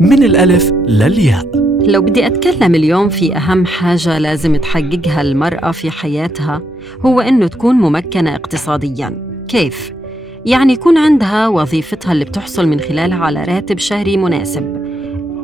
من الألف للياء. لو بدي أتكلم اليوم في أهم حاجة لازم تحققها المرأة في حياتها هو إنه تكون ممكنة اقتصادياً. كيف؟ يعني يكون عندها وظيفتها اللي بتحصل من خلالها على راتب شهري مناسب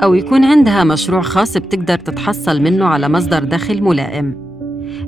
أو يكون عندها مشروع خاص بتقدر تتحصل منه على مصدر دخل ملائم.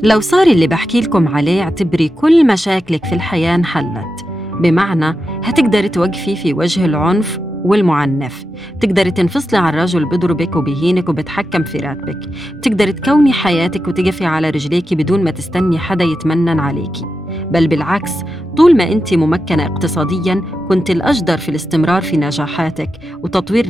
لو صار اللي بحكي لكم عليه اعتبري كل مشاكلك في الحياة انحلت. بمعنى هتقدري توقفي في وجه العنف والمعنف. تقدري تنفصلي عن رجل بضربك وبهينك وبتحكم في راتبك. تقدري تكوني حياتك وتقفي على رجليكي بدون ما تستني حدا يتمنن عليكي. بل بالعكس طول ما أنت ممكنة اقتصادياً كنت الأجدر في الاستمرار في نجاحاتك وتطوير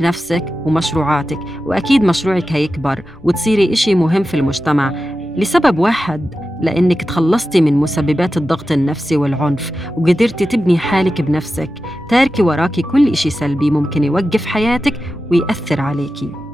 نفسك ومشروعاتك وأكيد مشروعك هيكبر وتصيري إشي مهم في المجتمع. لسبب واحد لأنك تخلصتي من مسببات الضغط النفسي والعنف وقدرتي تبني حالك بنفسك. تاركي وراكي كل إشي سلبي ممكن يوقف حياتك ويأثر عليكي.